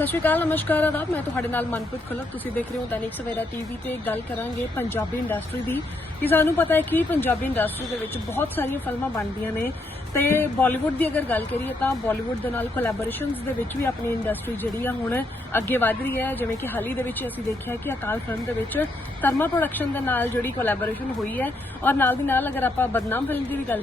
ਸਤਿ ਸ਼੍ਰੀ ਅਕਾਲ, ਨਮਸਕਾਰ, ਆਦਾਬ। ਮੈਂ ਤੁਹਾਡੇ ਨਾਲ ਮਨਪ੍ਰੀਤ ਖੁੱਲਰ। ਤੁਸੀਂ ਦੇਖ ਰਹੇ ਹੋ ਦੈਨਿਕ ਸਵੇਰਾ ਟੀਵੀ ਤੇ ਗੱਲ ਕਰਾਂਗੇ ਪੰਜਾਬੀ ਇੰਡਸਟਰੀ ਦੀ, ਕਿ ਸਾਨੂੰ ਪਤਾ ਹੈ ਕਿ ਪੰਜਾਬੀ ਇੰਡਸਟਰੀ ਦੇ ਵਿੱਚ ਬਹੁਤ ਸਾਰੀਆਂ ਫਿਲਮਾਂ ਬਣਦੀਆਂ ਨੇ। ਤੇ ਬਾਲੀਵੁੱਡ ਦੀ ਅਗਰ ਗੱਲ ਕਰੀਏ ਤਾਂ ਬਾਲੀਵੁੱਡ ਦੇ ਨਾਲ ਕੋਲੈਬੋਰੇਸ਼ਨਸ ਦੇ ਵਿੱਚ ਵੀ ਆਪਣੀ ਇੰਡਸਟਰੀ ਜਿਹੜੀ ਆ ਹੁਣ ਅੱਗੇ ਵਧ ਰਹੀ ਹੈ। ਜਿਵੇਂ ਕਿ ਹਾਲ ਦੇ ਵਿੱਚ ਅਸੀਂ ਦੇਖਿਆ ਕਿ ਅਕਾਲ ਫਿਲਮ ਦੇ ਵਿੱਚ ਧਰਮਾ ਪ੍ਰੋਡਕਸ਼ਨ ਦੇ ਨਾਲ ਜਿਹੜੀ ਕੋਲੈਬੋਰੇਸ਼ਨ ਹੋਈ ਹੈ ਔਰ ਨਾਲ ਦੀ ਨਾਲ ਅਗਰ ਆਪਾਂ ਬਦਨਾਮ ਫਿਲਮ ਦੀ ਵੀ ਗੱਲ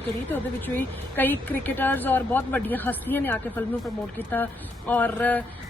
ਕਰੀਏ ਤਾਂ ਉਹਦੇ ਵਿੱਚ ਵੀ ਕਈ ਕ੍ਰਿਕਟਰਸ ਔਰ ਬਹੁਤ ਵੱਡੀਆਂ ਹਸਤੀਆਂ ਨੇ ਆ ਕੇ ਫਿਲਮ ਨੂੰ ਪ੍ਰਮੋਟ ਕੀਤਾ ਔਰ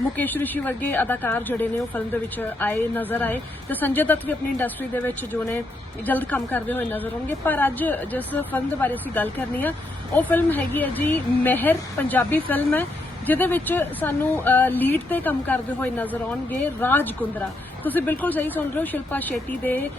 ਮੁਕੇਸ਼ ਰਿਸ਼ੀ ਵਰਗੇ ਅਦਾਕਾਰ ਜਿਹੜੇ ਨੇ ਉਹ ਫਿਲਮ ਦੇ ਵਿੱਚ ਆਏ, ਨਜ਼ਰ ਆਏ ਤੇ ਸੰਜੇ ਦੱਤ ਵੀ ਆਪਣੀ ਇੰਡਸਟਰੀ ਦੇ ਵਿੱਚ ਜੋ ਨੇ ਜਲਦ ਕੰਮ ਕਰਦੇ ਹੋਏ ਨਜ਼ਰ ਆਉਣਗੇ। ਪਰ ਅੱਜ ਜਿਸ ਫਿਲਮ ਦੇ ਬਾਰੇ ਅਸੀਂ ਗੱਲ ਕਰਨੀ ਆ, ਉਹ ਫਿਲਮ ਹੈਗੀ ਹੈ ਜੀ ਮਹਿਰ, ਪੰਜਾਬੀ ਫਿਲਮ ਹੈ। ਜਿਹਦੇ ਵਿੱਚ ਸਾਨੂੰ ਲੀਡ ਤੇ ਕੰਮ ਕਰਦੇ ਹੋਏ ਨਜ਼ਰ ਆਉਣਗੇ ਰਾਜ ਕੁੰਦਰਾ ਤੁਸੀਂ ਬਿਲਕੁਲ ਸਹੀ ਸੁਣ ਰਹੇ ਹੋ, ਸ਼ਿਲਪਾ ਸ਼ੇਟੀ ਦੇ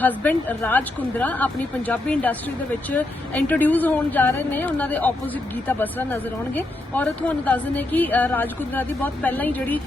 ਹਸਬੰਡ ਰਾਜ ਕੁੰਦਰਾ ਆਪਣੀ ਪੰਜਾਬੀ ਇੰਡਸਟਰੀ ਦੇ ਵਿੱਚ ਇੰਟਰੋਡਿਊਸ ਹੋਣ ਜਾ ਰਹੇ ਨੇ। ਉਹਨਾਂ ਦੇ ਆਪੋਜ਼ਿਟ ਗੀਤਾ ਬਸਰਾ ਨਜ਼ਰ ਆਉਣਗੇ। ਔਰ ਤੁਹਾਨੂੰ ਦੱਸ ਦਿੰਦੇ ਕਿ ਰਾਜ ਕੁੰਦਰਾ ਦੀ ਬਹੁਤ ਪਹਿਲਾਂ ਹੀ ਜਿਹੜੀ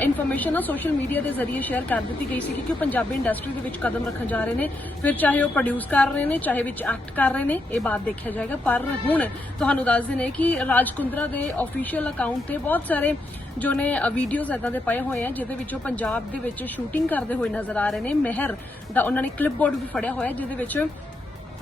ਇਨਫੋਰਮੇਸ਼ਨ ਆ ਸੋਸ਼ਲ ਮੀਡੀਆ ਦੇ ਜ਼ਰੀਏ ਸ਼ੇਅਰ ਕਰ ਦਿੱਤੀ ਗਈ ਸੀ ਕਿ ਉਹ ਪੰਜਾਬੀ ਇੰਡਸਟਰੀ ਦੇ ਵਿੱਚ ਕਦਮ ਰੱਖਣ ਜਾ ਰਹੇ ਨੇ। ਫਿਰ ਚਾਹੇ ਉਹ ਪ੍ਰੋਡਿਊਸ ਕਰ ਰਹੇ ਨੇ, ਚਾਹੇ ਵਿੱਚ ਐਕਟ ਕਰ ਰਹੇ ਨੇ, ਇਹ ਬਾਤ ਦੇਖਿਆ ਜਾਏਗਾ। ਪਰ ਹੁਣ ਤੁਹਾਨੂੰ ਦੱਸ ਦਿੰਦੇ ਕਿ ਰਾਜ ਕੁੰਦਰਾ ਦੇ ਅਫੀਸ਼ੀਅਲ ਅਕਾਊਂਟ ਤੇ ਬਹੁਤ ਸਾਰੇ ਜੋ ਨੇ ਵੀਡੀਓਜ਼ ਇਦਾਂ ਦੇ ਪਏ ਹੋਏ ਆ, ਜਿਹਦੇ ਵਿੱਚ ਉਹ ਪੰਜਾਬ ਦੇ ਵਿੱਚ ਸ਼ੂਟਿੰਗ ਕਰਦੇ ਹੋਏ ਨਜ਼ਰ ਆ ਰਹੇ ਨੇ। ਮਹਿਰ ਦਾ ਉਹਨਾਂ ਨੇ ਕਲਿੱਪਬੋਰਡ ਵੀ ਫੜਿਆ ਹੋਇਆ ਜਿਹਦੇ ਵਿੱਚ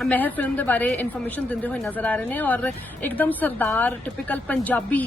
ਮਹਿਰ ਫਿਲਮ ਦੇ ਬਾਰੇ ਇਨਫੋਰਮੇਸ਼ਨ ਦਿੰਦੇ ਹੋਏ ਨਜ਼ਰ ਆ ਰਹੇ ਨੇ ਔਰ ਇੱਕਦਮ ਸਰਦਾਰ ਟਿਪੀਕਲ ਪੰਜਾਬੀ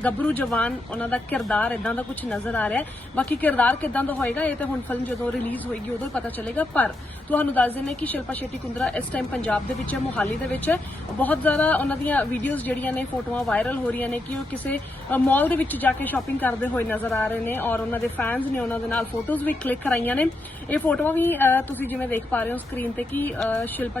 ਗੱਭਰੂ ਜਵਾਨ ਉਹਨਾਂ ਦਾ ਕਿਰਦਾਰ ਇਦਾਂ ਦਾ ਕੁਝ ਨਜ਼ਰ ਆ ਰਿਹਾ ਹੈ। ਬਾਕੀ ਕਿਰਦਾਰ ਕਿਦਾਂ ਦਾ ਹੋਏਗਾ ਇਹ ਤਾਂ ਹੁਣ ਫਿਲਮ ਜਦੋਂ ਰਿਲੀਜ਼ ਹੋਏਗੀ ਉਦੋਂ ਪਤਾ ਚੱਲੇਗਾ ਪਰ ਤੁਹਾਨੂੰ ਦੱਸ ਦਿੰਦੇ ਕਿ ਸ਼ਿਲਪਾ ਸ਼ੈਟੀ ਕੁੰਦਰਾ ਇਸ ਟਾਈਮ ਪੰਜਾਬ ਦੇ ਵਿੱਚ ਹੈ ਮੋਹਾਲੀ ਦੇ ਵਿੱਚ ਹੈ। ਬਹੁਤ ਜ਼ਿਆਦਾ ਉਹਨਾਂ ਦੀਆਂ ਵੀਡੀਓਜ਼ ਜਿਹੜੀਆਂ ਨੇ ਫੋਟੋਆਂ ਵਾਇਰਲ ਹੋ ਰਹੀਆਂ ਨੇ ਕਿ ਉਹ ਕਿਸੇ ਮਾਲ ਦੇ ਵਿੱਚ ਜਾ ਕੇ ਸ਼ਾਪਿੰਗ ਕਰਦੇ ਹੋਏ ਨਜ਼ਰ ਆ ਰਹੇ ਨੇ ਔਰ ਉਹਨਾਂ ਦੇ ਫੈਨਸ ਨੇ ਉਹਨਾਂ ਦੇ ਨਾਲ ਫੋਟੋਜ਼ ਵੀ ਕਲਿੱਕ ਕਰਾਈਆਂ ਨੇ। ਇਹ ਫੋਟੋਆਂ ਵੀ ਤੁਸੀਂ ਜਿਵੇਂ ਦੇਖ ਪਾ ਰਹੇ ਹੋ ਸਕਰੀਨ ਤੇ ਕਿ ਅਹ, ਸ਼ਿਲਪਾ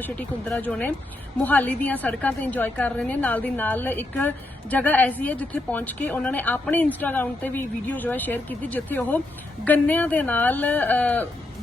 ਸ਼ੈਟੀ ਕੁੰਦਰਾ ਜੋ ਨੇ ਮੁਹਾਲੀ ਦੀਆਂ ਸੜਕਾਂ ਤੇ ਇੰਜੋਏ ਕਰ ਰਹੇ ਨੇ। ਨਾਲ ਦੀ ਨਾਲ ਇੱਕ ਜਗ੍ਹਾ ਐਸੀ ਹੈ ਜਿੱਥੇ ਪਹੁੰਚ ਕੇ ਉਹਨਾਂ ਨੇ ਆਪਣੇ ਇੰਸਟਾਗ੍ਰam ਤੇ ਵੀ ਵੀਡੀਓ ਜੋ ਹੈ ਸ਼ੇਅਰ ਕੀਤੀ, ਜਿੱਥੇ ਉਹ ਗੰਨਿਆਂ ਦੇ ਨਾਲ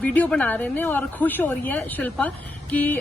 ਵੀਡੀਓ ਬਣਾ ਰਹੇ ਨੇ ਔਰ ਖੁਸ਼ ਹੋ ਰਹੀ ਹੈ ਸ਼ਿਲਪਾ ਕਿ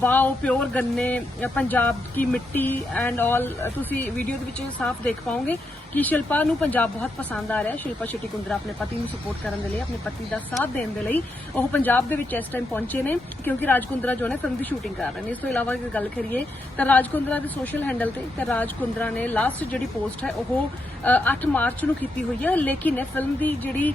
ਵਾਓ ਪਿਓਰ ਗੰਨੇ ਪੰਜਾਬ ਕੀ ਮਿੱਟੀ ਐਂਡ ਆਲ ਤੁਸੀਂ ਵੀਡੀਓ ਦੇ ਵਿੱਚ ਸਾਫ਼ ਦੇਖ ਪਾਓਗੇ ਕਿ ਸ਼ਿਲਪਾ ਨੂੰ ਪੰਜਾਬ ਬਹੁਤ ਪਸੰਦ ਆ ਰਿਹਾ ਸ਼ਿਲਪਾ ਸ਼ੈਟੀ ਕੁੰਦਰਾ ਆਪਣੇ ਪਤੀ ਨੂੰ ਸਪੋਰਟ ਕਰਨ ਦੇ ਲਈ ਆਪਣੇ ਪਤੀ ਦਾ ਸਾਥ ਦੇਣ ਦੇ ਲਈ ਉਹ ਪੰਜਾਬ ਦੇ ਵਿੱਚ ਇਸ ਟਾਈਮ ਪਹੁੰਚੇ ਨੇ ਕਿਉਂਕਿ ਰਾਜ ਕੁੰਦਰਾ ਜੋ ਨੇ ਫਿਲਮ ਦੀ ਸ਼ੂਟਿੰਗ ਕਰ ਰਹੇ ਨੇ। ਇਸ ਤੋਂ ਇਲਾਵਾ ਜੇ ਗੱਲ ਕਰੀਏ ਤਾਂ ਰਾਜ ਕੁੰਦਰਾ ਦੇ ਸੋਸ਼ਲ ਹੈਂਡਲ ਤੇ ਤੇ ਰਾਜ ਕੁੰਦਰਾ ਨੇ ਲਾਸਟ ਜਿਹੜੀ ਪੋਸਟ ਹੈ ਉਹ ਅ, 8 ਮਾਰਚ ਨੂੰ ਕੀਤੀ ਹੋਈ ਹੈ। ਲੇਕਿਨ ਇਹ ਫਿਲਮ ਦੀ ਜਿਹੜੀ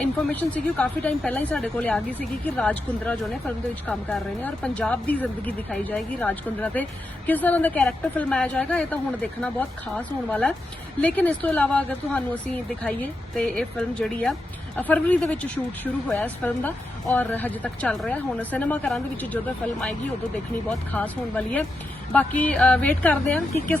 ਇਨਫੋਰਮੇਸ਼ਨ ਸੀਗੀ ਉਹ ਕਾਫੀ ਟਾਈਮ ਪਹਿਲਾਂ ਹੀ ਸਾਡੇ ਕੋਲ ਆ ਗਈ ਸੀਗੀ ਕਿ ਰਾਜ ਕੁੰਦਰਾ ਜੋ ਨੇ ਫਿਲਮ ਦੇ ਵਿੱਚ ਕੰਮ ਕਰ ਰਹੇ ਨੇ ਔਰ ਪੰਜਾਬ ਦੀ ਜ਼ਿੰਦਗੀ ਦਿਖਾਈ ਜਾਏਗੀ ਰਾਜ ਕੁੰਦਰਾ ਤੇ ਕਿਸ ਤਰ੍ਹਾਂ ਦਾ ਕੈਰੈਕਟਰ ਫਿਲਮਾਇਆ ਜਾਏਗਾ, ਇਹ ਤਾਂ ਹੁਣ ਦੇਖਣਾ ਬਹੁਤ ਖਾਸ ਹੋਣ ਵਾਲਾ ਹੈ। ਲੇਕਿਨ ਇਸ ਤੋਂ ਇਲਾਵਾ ਅਗਰ ਤੁਹਾਨੂੰ ਅਸੀਂ ਦਿਖਾਈਏ ਤੇ ਇਹ ਫਿਲਮ ਜਿਹੜੀ ਆ ਫਰਵਰੀ ਦੇ ਵਿੱਚ ਸ਼ੂਟ ਸ਼ੁਰੂ ਹੋਇਆ ਇਸ ਫਿਲਮ ਦਾ ਔਰ ਹਜੇ ਤੱਕ ਚੱਲ ਰਿਹਾ। ਹੁਣ ਸਿਨੇਮਾ ਘਰਾਂ ਦੇ ਵਿੱਚ ਜਦੋਂ ਫਿਲਮ ਆਏਗੀ, ਉਦੋਂ ਦੇਖਣੀ ਬਹੁਤ ਖਾਸ ਹੋਣ ਵਾਲੀ ਹੈ। ਬਾਕੀ ਵੇਟ ਕਰਦੇ ਹਾਂ ਕਿ ਕਿਸ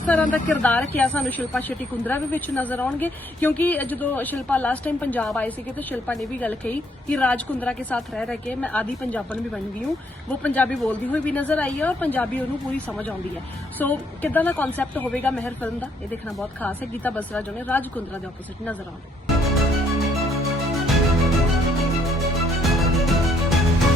ਤਰ੍ਹਾਂ ਦਾ ਕਿਰਦਾਰ ਕਿਹਾ ਸਾਨੂੰ ਸ਼ਿਲਪਾ ਸ਼ੇਟੀ ਕੁੰਦਰਾ ਵੀ ਵਿੱਚ ਨਜ਼ਰ ਆਉਣਗੇ। ਕਿਉਂਕਿ ਜਦੋਂ ਸ਼ਿਲਪਾ ਲਾਸਟ ਟਾਈਮ ਪੰਜਾਬ ਆਏ ਸੀਗੇ, ਤੇ ਸ਼ਿਲਪਾ ਨੇ ਵੀ ਗੱਲ ਕਹੀ ਕਿ ਰਾਜ ਕੁੰਦਰਾ ਕੇ ਸਾਥ ਰਹਿ ਰਹਿ ਕੇ ਮੈਂ ਆਦੀ ਪੰਜਾਬਣ ਵੀ ਬਣ ਗਈ ਹੂੰ। ਉਹ ਪੰਜਾਬੀ ਬੋਲਦੀ ਹੋਈ ਵੀ ਨਜ਼ਰ ਆਈ ਹੈ ਔਰ ਪੰਜਾਬੀ ਉਹਨੂੰ ਪੂਰੀ ਸਮਝ ਆਉਂਦੀ ਹੈ। ਸੋ ਕਿਦਾਂ ਦਾ ਕਨਸੈਪਟ ਹੋਵੇਗਾ ਮਹਿਰ ਫਿਲਮ ਦਾ? ਇਹ ਦੇਖਣਾ ਬਹੁਤ ਖਾਸ ਹੈ। ਗੀਤਾ ਬਸਰਾ ਜੋ ਨੇ ਰਾਜ ਕੁੰਦਰਾ ਦੇ ਆਪੋਜ਼ਿਟ ਨਜ਼ਰ ਆਉਂਦੇ